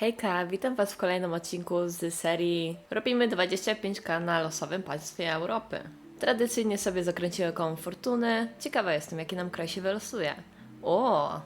Hejka, witam Was w kolejnym odcinku z serii Robimy 25k na losowym państwie Europy. Tradycyjnie sobie zakręciłem koło fortuny. Ciekawa jestem, jaki nam kraj się wylosuje. O,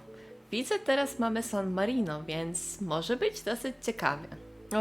widzę teraz mamy San Marino, więc może być dosyć ciekawie.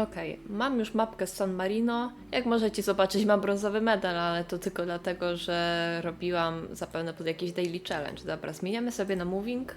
Okej, mam już mapkę z San Marino. Jak możecie zobaczyć, mam brązowy medal, ale to tylko dlatego, że robiłam zapewne pod jakiś daily challenge. Dobra, zmieniamy sobie na moving.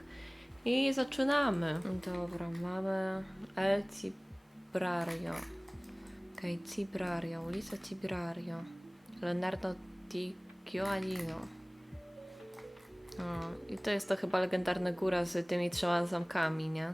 I zaczynamy. Dobra, mamy El Tibrario. Okej, okay, Tibrario, ulica Tibrario. Leonardo di Gioalino. O, I to jest to chyba legendarna góra z tymi trzema zamkami, nie?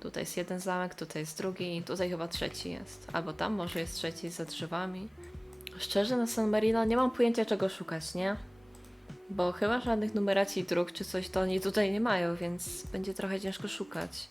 Tutaj jest jeden zamek, tutaj jest drugi i tutaj chyba trzeci jest. Albo tam może jest trzeci za drzewami. Szczerze, na San Marino nie mam pojęcia czego szukać, nie? Bo chyba żadnych numeracji dróg czy coś to oni tutaj nie mają, więc będzie trochę ciężko szukać.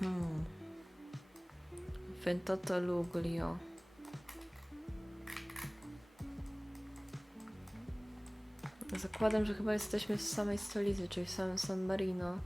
Hmm. Ventoto Luglio. Zakładam, że chyba jesteśmy w samej stolicy, czyli w samym San Marino.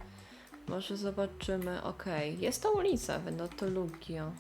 Może zobaczymy. Okej, jest to ulica Ventoto Luglio.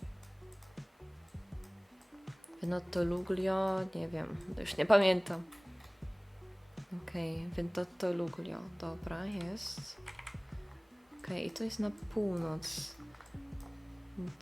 Ventoto Luglio, nie wiem, już nie pamiętam. Okej, okay, Ventotto Luglio. Dobra, jest. Okej, okay, i to jest na północ.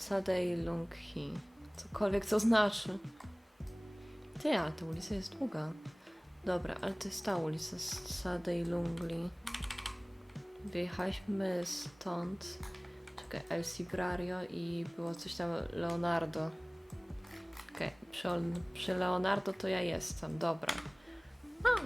Cadej Lunghi. Cokolwiek to znaczy. Ty, ale ta ulica jest długa. Dobra, ale to jest ta ulica Sadej Lungli. Wyjechaliśmy stąd. Czekaj, El Sibrario i było coś tam Leonardo. Okej, okay, przy, przy Leonardo to ja jestem, dobra.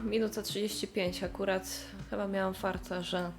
No, minuta 35. Akurat chyba miałam farta, że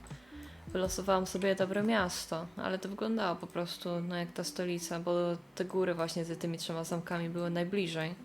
wylosowałam sobie dobre miasto, ale to wyglądało po prostu no, jak ta stolica, bo te góry właśnie z tymi trzema zamkami były najbliżej.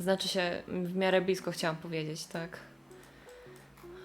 Znaczy się w miarę blisko chciałam powiedzieć, tak.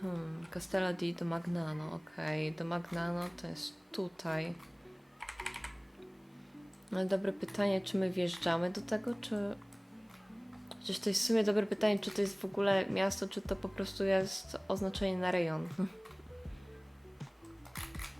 Hmm, Castello di do Magnano, okej, okay. do Magnano to jest tutaj. Ale dobre pytanie, czy my wjeżdżamy do tego, czy Chociaż to jest w sumie dobre pytanie, czy to jest w ogóle miasto, czy to po prostu jest oznaczenie na rejon.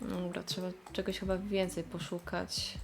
Dobra, trzeba czegoś chyba więcej poszukać.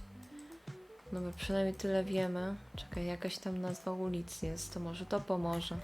Dobra, przynajmniej tyle wiemy. Czekaj, jakaś tam nazwa ulic jest, to może to pomoże.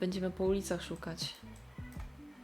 Będziemy po ulicach szukać.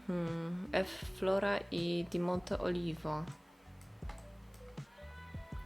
Hmm, F Flora i Di Monte Olivo.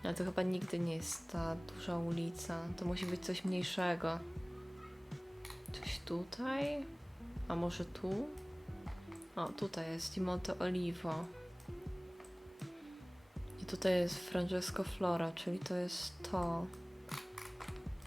Ale to chyba nigdy nie jest ta duża ulica. To musi być coś mniejszego. Coś tutaj? A może tu? O, tutaj jest Timote Olivo. I tutaj jest Francesco Flora, czyli to jest to.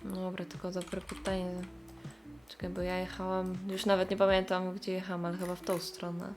No Dobra, tylko dobre pytanie. Czekaj, bo ja jechałam, już nawet nie pamiętam gdzie jechałam, ale chyba w tą stronę.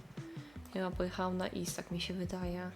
Ja pojechałam na East, tak mi się wydaje.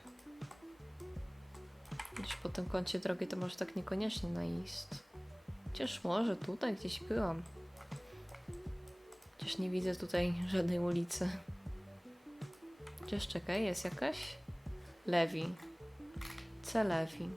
Już po tym kącie drogi to może tak niekoniecznie na East. Chociaż może tutaj gdzieś byłam. Chociaż nie widzę tutaj żadnej ulicy. Chociaż czekaj, jest jakaś? Lewi. C Lewi.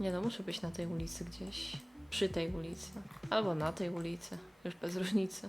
Nie no, muszę być na tej ulicy gdzieś. Przy tej ulicy. Albo na tej ulicy. Już bez różnicy.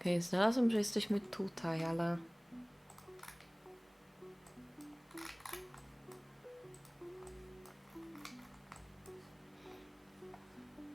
Okej, okay, znalazłam, że jesteśmy tutaj, ale...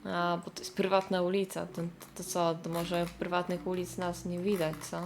A, bo to jest prywatna ulica. To, to co, to może prywatnych ulic nas nie widać, co?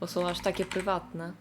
Bo są aż takie prywatne.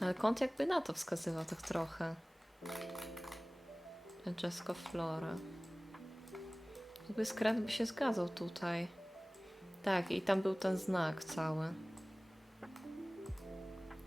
Ale kąt jakby na to wskazywał tak trochę. Francesco Flora. Jakby skręt by się zgadzał tutaj. Tak, i tam był ten znak cały.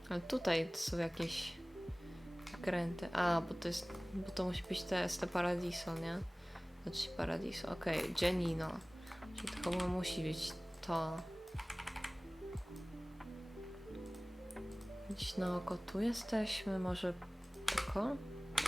Ale tutaj są jakieś kręty. A, bo to jest, bo to musi być te, te Paradiso, nie? Znaczy Paradiso. Okej, okay. Giannino. Czyli chyba musi być to. Gdzieś na oko tu jesteśmy, może tylko?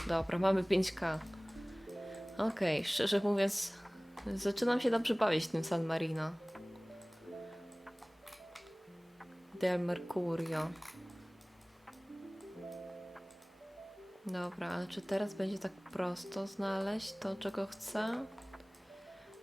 Dobra, mamy 5K. Okej, okay, szczerze mówiąc, zaczynam się dobrze bawić tym San Marino. Del Mercurio. Dobra, ale czy teraz będzie tak prosto znaleźć to, czego chcę?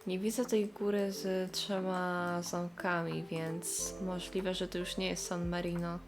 Nie widzę tej góry z trzema zamkami, więc możliwe, że to już nie jest San Marino.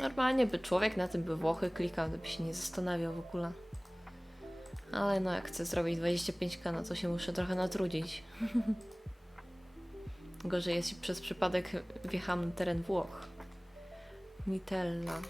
Normalnie by człowiek na tym by Włochy klikał, to by się nie zastanawiał w ogóle. Ale no jak chcę zrobić 25k, no to się muszę trochę natrudzić. Gorzej jeśli przez przypadek wjechałam na teren Włoch. Nitella.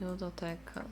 Judoteka.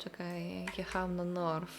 Czekaj, jechałam na North.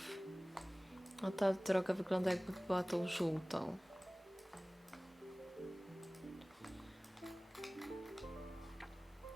A ta droga wygląda jakby była tą żółtą.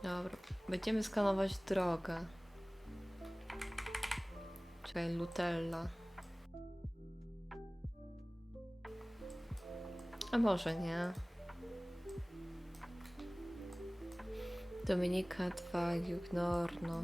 Dobra, będziemy skanować drogę. Czekaj, Lutella. A może nie. Dominika 2, Jugnorno.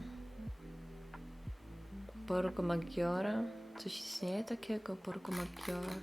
Borgo Maggiore? Coś istnieje takiego? Borgo Maggiore?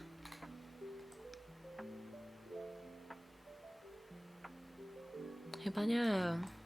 Chyba nie.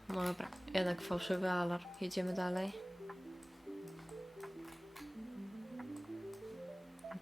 No dobra, jednak fałszywy alarm. Jedziemy dalej.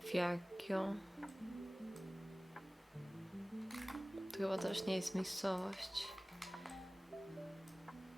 Fiakio. To chyba też nie jest miejscowość.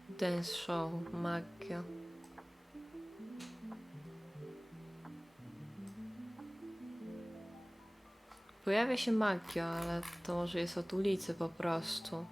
Dance show, magia. Pojawia się magia, ale to może jest od ulicy po prostu.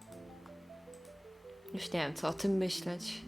Już nie wiem, co o tym myśleć.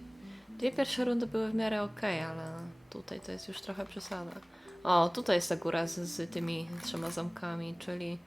Dwie pierwsze rundy były w miarę okej, ale tutaj to jest już trochę przesada. O, tutaj jest ta góra z, z tymi trzema zamkami, czyli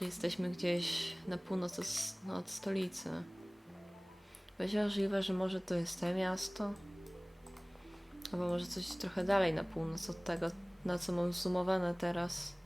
jesteśmy gdzieś na północ od, od stolicy. Będzie możliwe, że może to jest to miasto? Albo może coś trochę dalej na północ od tego, na co mam zoomowane teraz.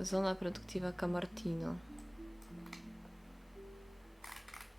Zona produktywa Camartino.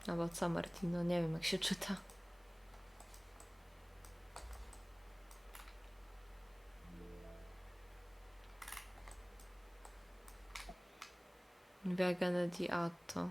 Albo Camartino, nie wiem jak się czyta. Viagane di Atto.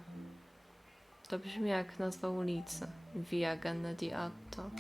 To brzmi jak nazwa ulicy. Viagane di Atto.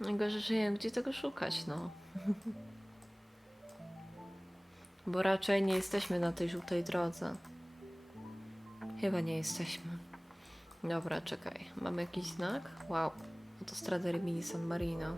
Najgorzej, że wiem gdzie tego szukać, no. Bo raczej nie jesteśmy na tej żółtej drodze. Chyba nie jesteśmy. Dobra, czekaj. Mamy jakiś znak? Wow. Autostrada Rimini San Marino.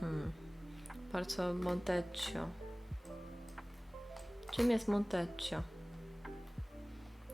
Hmm. Palco Montecchio. Czym jest Montecchio?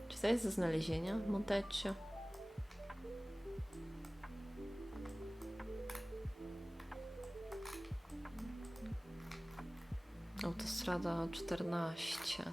Czy to jest do znalezienia? Montecchio. Autostrada 14.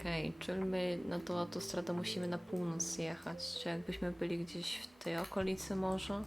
Okej, czyli my na tą autostradę musimy na północ jechać. Czy jakbyśmy byli gdzieś w tej okolicy może?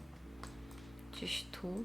Gdzieś tu?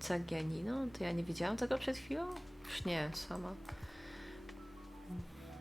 Cagianino? To ja nie widziałam tego przed chwilą? Już nie sama.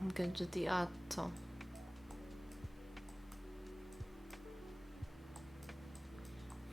Gadgetiato.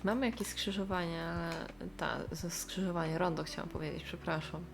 Mamy jakieś skrzyżowanie, ale ta, skrzyżowanie, rondo chciałam powiedzieć, przepraszam.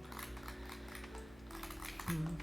Hmm.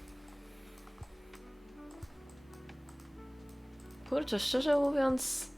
Kurczę, szczerze mówiąc,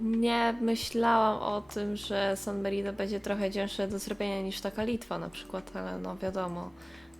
nie myślałam o tym, że San Marino będzie trochę cięższe do zrobienia niż taka Litwa na przykład, ale no wiadomo,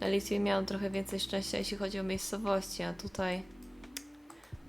na Litwie miałam trochę więcej szczęścia, jeśli chodzi o miejscowości, a tutaj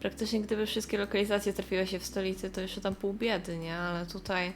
praktycznie gdyby wszystkie lokalizacje trafiły się w stolicy, to jeszcze tam pół biedy, nie? Ale tutaj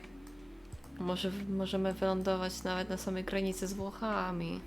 może możemy wylądować nawet na samej granicy z Włochami.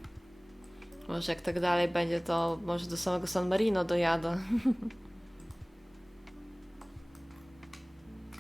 Może jak tak dalej będzie, to może do samego San Marino dojadę.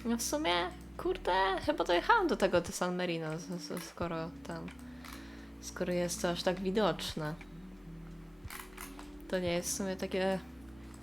No w sumie, kurde, chyba dojechałam do tego do San Marino, skoro tam, skoro jest to aż tak widoczne. To nie jest w sumie takie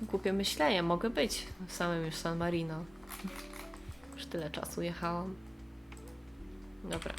głupie myślenie, mogę być w samym już San Marino. Już tyle czasu jechałam. Dobra,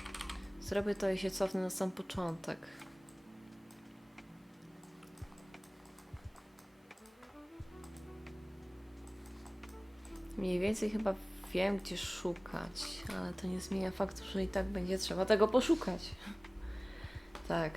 zrobię to i się cofnę na sam początek. Mniej więcej chyba wiem, gdzie szukać, ale to nie zmienia faktu, że i tak będzie trzeba tego poszukać. Tak.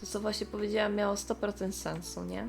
To, co właśnie powiedziałam, miało 100% sensu, nie?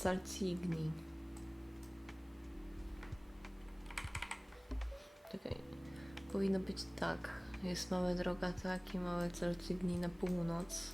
Salcigni. Czekaj. Powinno być tak. Jest mała droga tak i małe Salcigni na północ.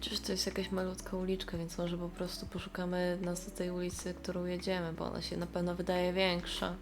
Czyż to jest jakaś malutka uliczka, więc może po prostu poszukamy nas do tej ulicy, którą jedziemy, bo ona się na pewno wydaje większa.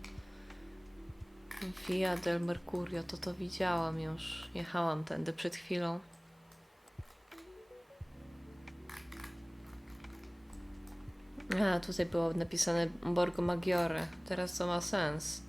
Via del Mercurio, to to widziałam już. Jechałam tędy przed chwilą. A, tutaj było napisane Borgo Maggiore. Teraz to ma sens.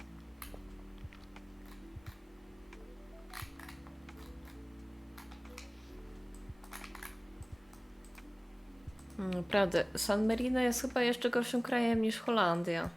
Naprawdę, San Marino jest chyba jeszcze gorszym krajem niż Holandia.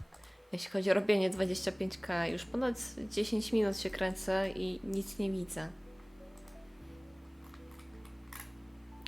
Jeśli chodzi o robienie 25k, już ponad 10 minut się kręcę i nic nie widzę.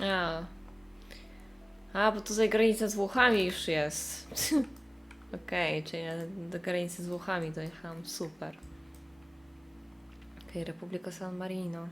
A. A, bo tutaj granica z Włochami już jest. Okej, czyli ja do granicy z Włochami dojechałam. Super. Okej, Republika San Marino.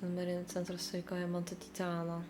San Marino Centro Storico e Monte Titano.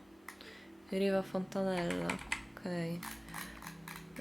Riva Fontanella. Okej.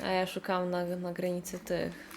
A ja szukałam na, na granicy tych.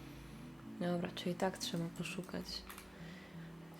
Dobra, czyli tak trzeba poszukać.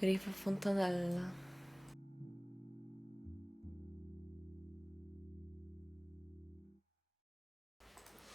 Riva Fontanella.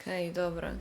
Okej, dobra.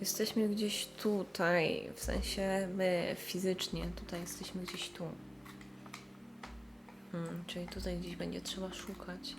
Jesteśmy gdzieś tutaj, w sensie my fizycznie tutaj jesteśmy gdzieś tu. Hmm, czyli tutaj gdzieś będzie trzeba szukać.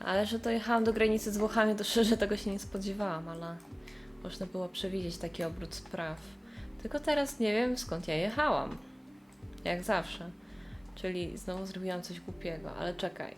Ale że dojechałam do granicy z Włochami, to szczerze tego się nie spodziewałam, ale można było przewidzieć taki obrót spraw. Tylko teraz nie wiem skąd ja jechałam. Jak zawsze. Czyli znowu zrobiłam coś głupiego, ale czekaj.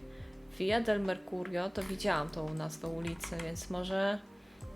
Via del Mercurio to widziałam tą nazwę ulicy, więc może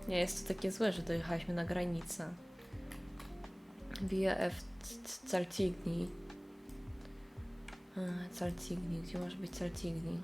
nie jest to takie złe, że dojechaliśmy na granicę. Via F. Caltigni. A, Caltigni, gdzie może być Caltigni?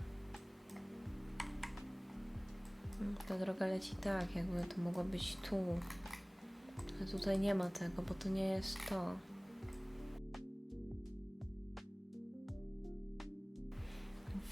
Mm, Ta droga leci tak, jakby to mogło być tu. Ale tutaj nie ma tego, bo to nie jest to.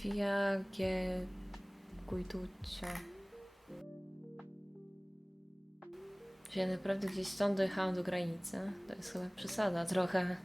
Via G. Guiduccia. Ja naprawdę gdzieś stąd dojechałam do granicy. To jest chyba przesada trochę.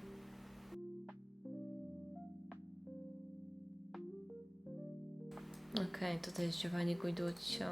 Okej, tutaj jest Giovanni Guiduccio.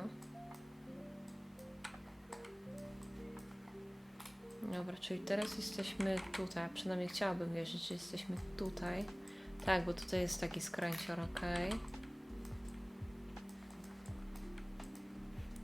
Dobra, czyli teraz jesteśmy tutaj. Przynajmniej chciałabym wierzyć, że jesteśmy tutaj. Tak, bo tutaj jest taki skręcior, okej.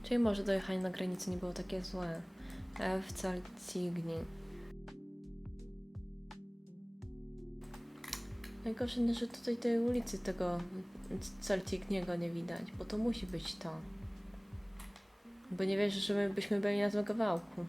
Czyli może dojechanie na granicę nie było takie złe. F. Calcigni. Najgorsze, że tutaj tej ulicy tego Calcigniego nie widać, bo to musi być to. Bo nie wierzę, że my byśmy byli na tym kawałku.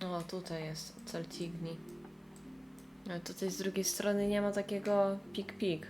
O, tutaj jest Calcigni. Ale tutaj z drugiej strony nie ma takiego pik-pik.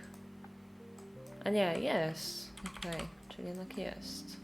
A nie, jest. Okej, czyli jednak jest.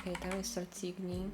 Okej, tam jest Salcigni.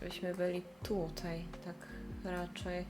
Byśmy byli tutaj, tak raczej.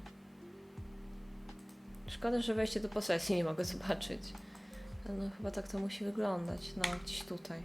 Szkoda, że wejście do posesji nie mogę zobaczyć. No chyba tak to musi wyglądać. No, gdzieś tutaj.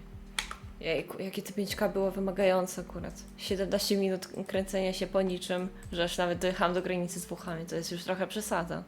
Jejku, jakie to 5K było wymagające akurat. 17 minut kręcenia się po niczym, że aż nawet dojechałam do granicy z Włochami. To jest już trochę przesada.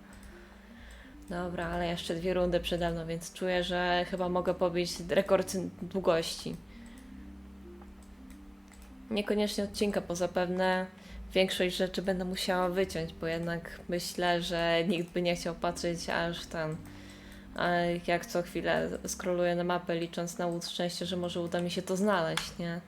Dobra, ale jeszcze dwie rundy przede mną, więc czuję, że chyba mogę pobić rekord długości. Niekoniecznie odcinka, bo zapewne większość rzeczy będę musiała wyciąć, bo jednak myślę, że nikt by nie chciał patrzeć aż ten. Jak co chwilę scrolluję na mapę, licząc na łód szczęście, że może uda mi się to znaleźć, nie?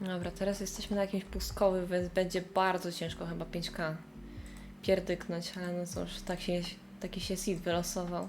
Dobra, teraz jesteśmy na jakimś pustkowy, więc będzie bardzo ciężko chyba 5K pierdyknąć, ale no cóż, tak się, taki się seed wylosował.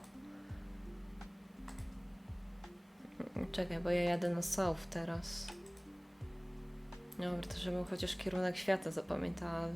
Czekaj, bo ja jadę na south teraz. Dobra, to żebym chociaż kierunek świata zapamiętała,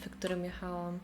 w, którym jechałam.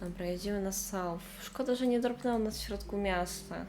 Dobra, jedziemy na south. Szkoda, że nie dropnęłam nas w środku miasta.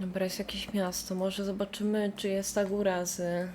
Dobra, jest jakieś miasto. Może zobaczymy, czy jest ta góra z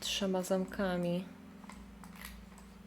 trzema zamkami.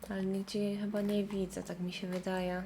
Ale nigdzie jej chyba nie widzę, tak mi się wydaje.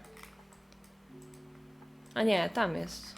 A nie, tam jest.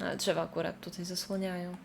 Ale drzewa akurat tutaj zasłaniają.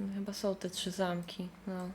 No, chyba są te trzy zamki, no.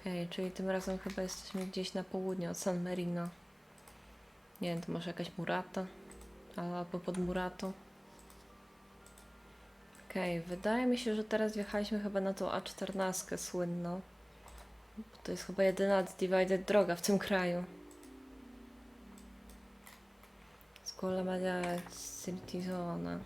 Okej, czyli tym razem chyba jesteśmy gdzieś na południe od San Marino. Nie wiem, to może jakaś Murata? Albo pod Muratą. Okej, wydaje mi się, że teraz wjechaliśmy chyba na tą A14 słynną. Bo To jest chyba jedyna divided droga w tym kraju. Scuola Media Certizona.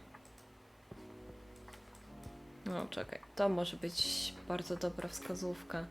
No, czekaj. To może być bardzo dobra wskazówka.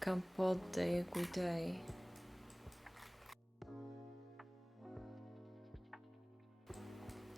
Campo de Guidei.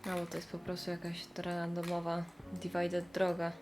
No, to jest po prostu jakaś randomowa divided droga.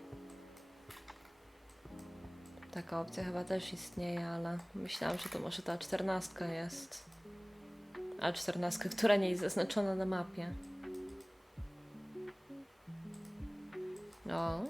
Taka opcja chyba też istnieje, ale myślałam, że to może ta czternastka jest. A czternastka, która nie jest zaznaczona na mapie. O.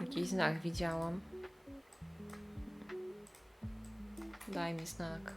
Jakiś znak widziałam. Daj mi znak.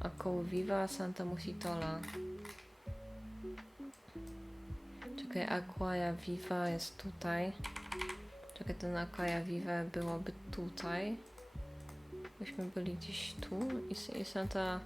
A koło Viva Santa Musitola. Czekaj, Aquaja Viva jest tutaj. Czekaj, ten Aquaja Viva byłoby tutaj. Byśmy byli gdzieś tu. I, i Santa,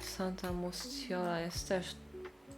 Santa Mustiola jest też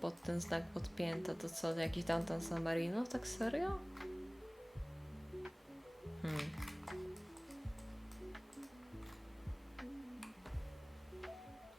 pod ten znak podpięta. To co, jakiś downtown San Marino? Tak serio? Hmm.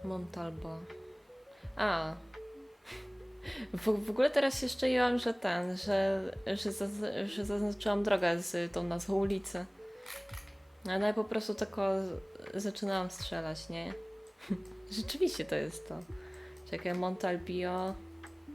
Montalbo. A. W, w ogóle teraz się szczęiłam, że ten, że, że, zaz, że zaznaczyłam drogę z tą nazwą ulicy. Ale po prostu tylko zaczynałam strzelać, nie? Rzeczywiście to jest to. Czekaj, Montalbio.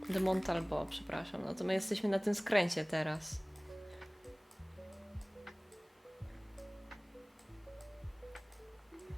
De Montalbo, przepraszam. No to my jesteśmy na tym skręcie teraz.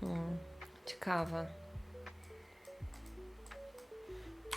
Hmm, ciekawe.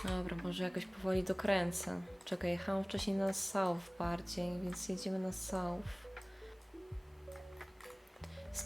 Dobra, może jakoś powoli dokręcę. Czekaj, jechałam wcześniej na South bardziej, więc jedziemy na South.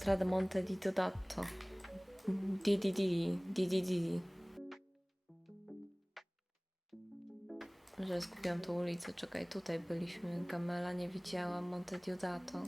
Strada Monte di Dodato. Di di di di di di. Że zgubiłam tą ulicę. Czekaj, tutaj byliśmy. Gamela nie widziałam. Monte Diodato.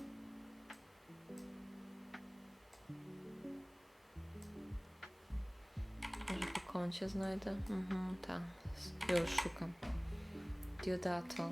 Może po kącie znajdę? Mhm, tak. Już szukam. Diodato.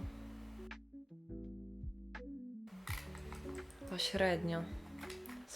Pośrednio.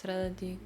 Strada di.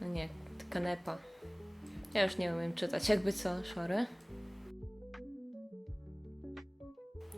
No nie, Canepa. Ja już nie umiem czytać, jakby co, szory.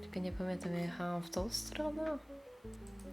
Czekaj, nie pamiętam, jechałam w tą stronę?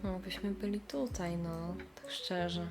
No, byśmy byli tutaj, no, tak szczerze.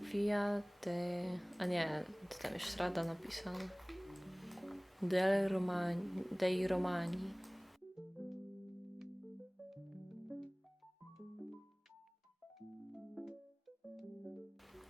Via de... A nie, to tam już Strada napisane. Del Romani... Dei Romani.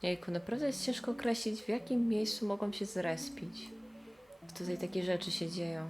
Jejku, naprawdę jest ciężko określić, w jakim miejscu mogą się zrespić. Tutaj takie rzeczy się dzieją.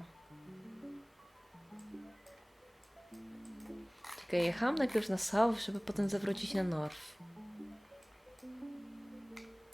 Czekaj, jechałam najpierw na South, żeby potem zawrócić na North.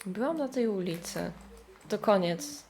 Byłam na tej ulicy. To koniec.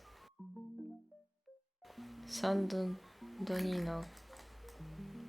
San Don Donino.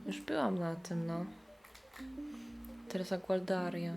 Już byłam na tym, no. Teresa Gualdaria.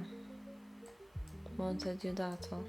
Monte Diodato.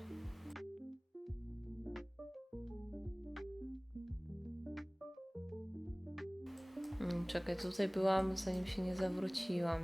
Mm, Czekaj, tutaj byłam zanim się nie zawróciłam.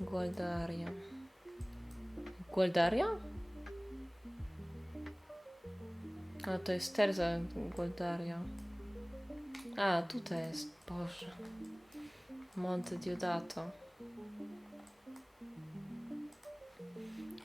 Gualdaria. Gualdaria? A to jest Terza Gualdaria. A, tutaj jest. Boże. Monte Diodato.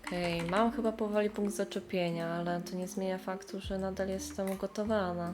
Okej, mam chyba powoli punkt zaczepienia, ale to nie zmienia faktu, że nadal jestem ugotowana.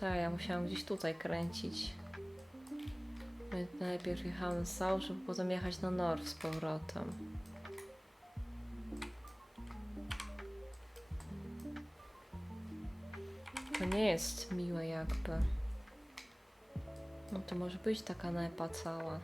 Tak, ja musiałam gdzieś tutaj kręcić. Najpierw jechałam na South, żeby potem jechać na North z powrotem. To nie jest miłe jakby. No to może być taka nepa cała.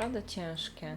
Naprawdę ciężkie.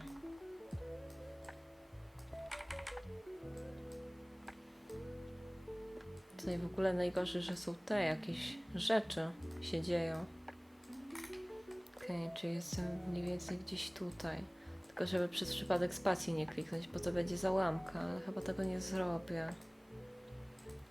Tutaj w ogóle najgorzej, że są te jakieś rzeczy się dzieją. Okej, czyli jestem mniej więcej gdzieś tutaj. Tylko żeby przez przypadek spacji nie kliknąć, bo to będzie załamka, ale chyba tego nie zrobię.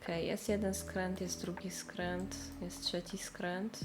Okej, jest jeden skręt, jest drugi skręt, jest trzeci skręt.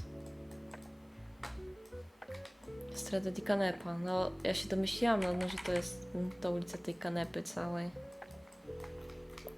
Strada di Canepa. No, ja się domyśliłam, no, no, że to jest ta ulica tej kanepy całej.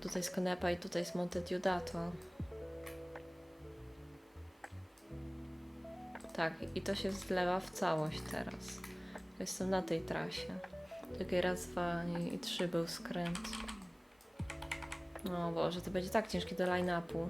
Tutaj jest kanepa i tutaj jest Monte Diodato. Tak, i to się zlewa w całość teraz. Jestem na tej trasie. Takie raz, dwa i, i trzy był skręt. No Boże, to będzie tak ciężkie do line-upu.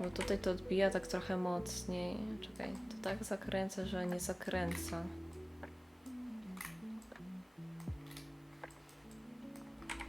Bo tutaj to odbija tak trochę mocniej. Czekaj, to tak zakręcę, że nie zakręca.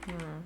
Hmm.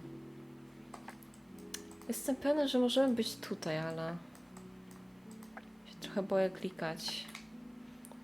Jestem pewna, że możemy być tutaj, ale się trochę boję klikać.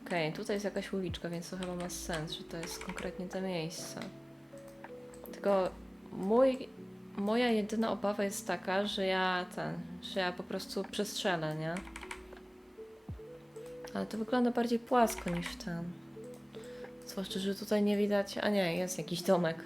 Okej, tutaj jest jakaś uliczka, więc to chyba ma sens, że to jest konkretnie to miejsce. Tylko mój, moja jedyna obawa jest taka, że ja ten, że ja po prostu przestrzelę, nie? Ale to wygląda bardziej płasko niż ten. Zwłaszcza, że tutaj nie widać. A nie, jest jakiś domek.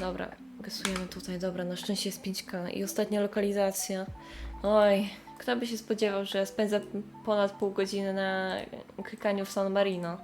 Dobra, gasujemy tutaj. Dobra, na szczęście jest 5K. I ostatnia lokalizacja. Oj, kto by się spodziewał, że spędzę ponad pół godziny na klikaniu w San Marino.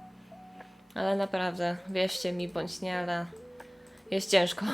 Ale naprawdę, wierzcie mi bądź nie, ale jest ciężko.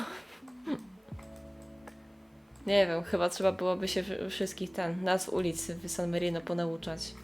Nie wiem, chyba trzeba byłoby się wszy- wszystkich ten nazw ulicy w San Marino ponauczać.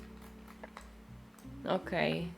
Okej.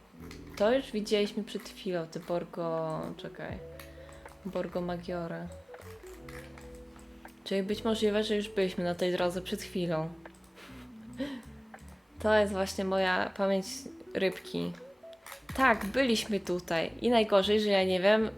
To już widzieliśmy przed chwilą, te Borgo... czekaj. Borgo Maggiore. Czyli być możliwe, że już byliśmy na tej drodze przed chwilą. To jest właśnie moja pamięć rybki. Tak, byliśmy tutaj. I najgorzej, że ja nie wiem,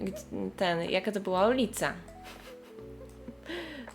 ten, jaka to była ulica.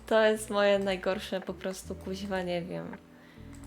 To jest moje najgorsze po prostu kuźwa, nie wiem.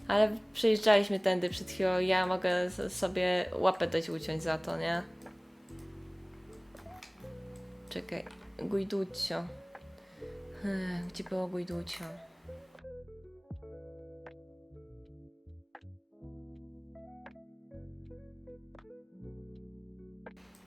Ale przejeżdżaliśmy tędy przed chwilą, ja mogę sobie łapę dać uciąć za to, nie? Czekaj, Guiduccio. Hmm, Gdzie było Guiduccio?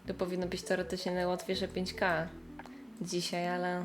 To powinno być teoretycznie najłatwiejsze 5K dzisiaj, ale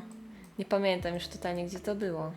nie pamiętam już totalnie, gdzie to było.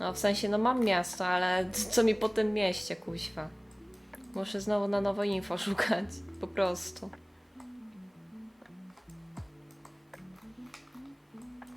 No, w sensie, no mam miasto, ale co mi po tym mieście, kuźwa? Muszę znowu na nowo info szukać, po prostu.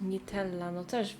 Nitella, no też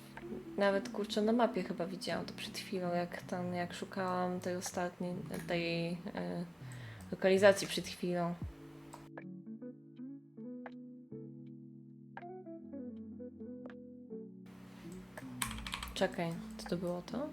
nawet kurczę na mapie chyba widziałam to przed chwilą, jak tam, jak szukałam tej ostatniej, tej e, lokalizacji przed chwilą. Czekaj, co to było to?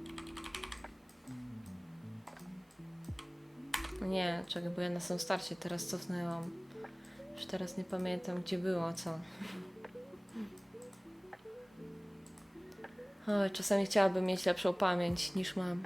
Nie, czekaj, bo ja na samym starcie teraz cofnęłam. Już teraz nie pamiętam, gdzie było co. Oj, czasami chciałabym mieć lepszą pamięć niż mam.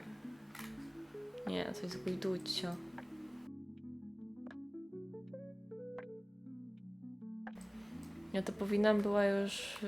Nie, to jest Guiduccio. Ja to powinnam była już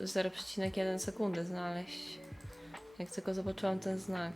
y, 0,1 sekundy znaleźć. Jak tylko zobaczyłam ten znak.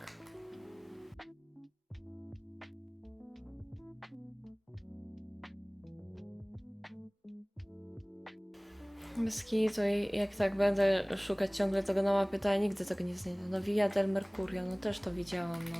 Bez kitu jak tak będę szukać ciągle tego na mapie, to ja nigdy tego nie znajdę. No Via del Mercurio, no też to widziałam, no.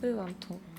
Byłam tu.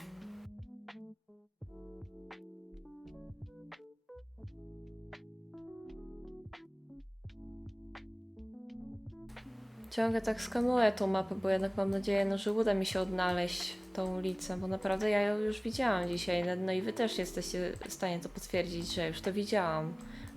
Ciągle tak skanuję tą mapę, bo jednak mam nadzieję, no, że uda mi się odnaleźć tą ulicę, bo naprawdę ja ją już widziałam dzisiaj, no- no i wy też jesteście w stanie to potwierdzić, że już to widziałam,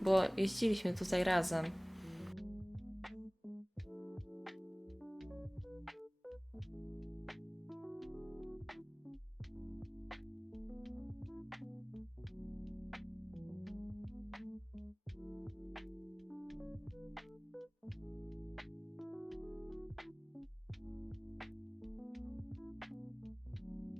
bo jeździliśmy tutaj razem.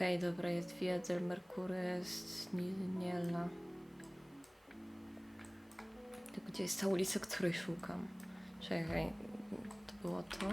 Okej, dobra, jest Via del Mercury, jest Ni- Niella. Tylko gdzie jest ta ulica, której szukam? Czekaj, to było to?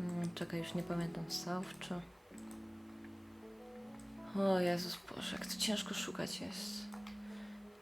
Mm, czekaj, już nie pamiętam, South. O Jezus Boże, jak to ciężko szukać jest.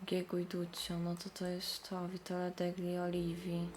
Giego i Duccio, no to to jest to, Vitale degli Olivi.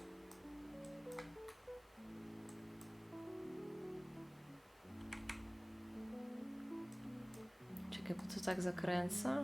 Czekaj, bo to tak zakręca.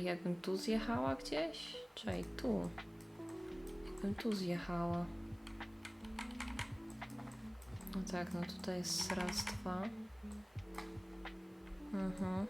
Jakbym tu zjechała gdzieś? Czekaj, tu. Jakbym tu zjechała. No tak, no tutaj jest raz, dwa. Mhm.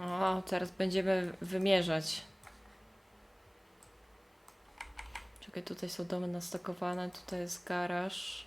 O, teraz będziemy wymierzać. Czekaj, tutaj są domy nastakowane, tutaj jest garaż.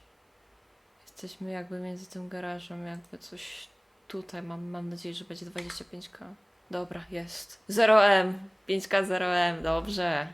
Jesteśmy jakby między tym garażem, jakby coś tutaj mam, mam nadzieję, że będzie 25k. Dobra, jest. 0M, 5k 0M, dobrze.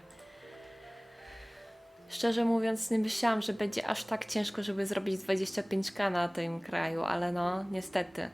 Szczerze mówiąc, nie myślałam, że będzie aż tak ciężko, żeby zrobić 25k na tym kraju, ale no, niestety.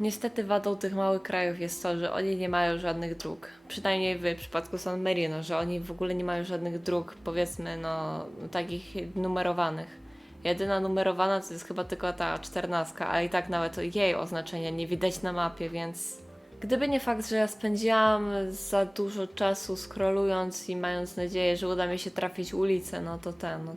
Niestety wadą tych małych krajów jest to, że oni nie mają żadnych dróg. Przynajmniej w przypadku San Marino, że oni w ogóle nie mają żadnych dróg, powiedzmy, no, takich numerowanych. Jedyna numerowana to jest chyba tylko ta czternastka, ale i tak nawet jej oznaczenia nie widać na mapie, więc Gdyby nie fakt, że ja spędziłam za dużo czasu scrollując i mając nadzieję, że uda mi się trafić ulicę, no to ten, no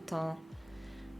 to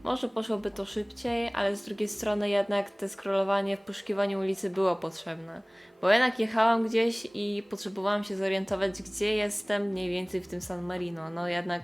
może poszłoby to szybciej, ale z drugiej strony jednak te scrollowanie w poszukiwaniu ulicy było potrzebne. Bo jednak jechałam gdzieś i potrzebowałam się zorientować, gdzie jestem mniej więcej w tym San Marino. No jednak,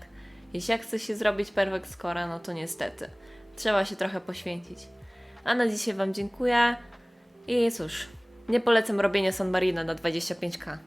jeśli ja chcę się zrobić perfect score, no to niestety. Trzeba się trochę poświęcić. A na dzisiaj Wam dziękuję i cóż, nie polecam robienia San Marino na 25k.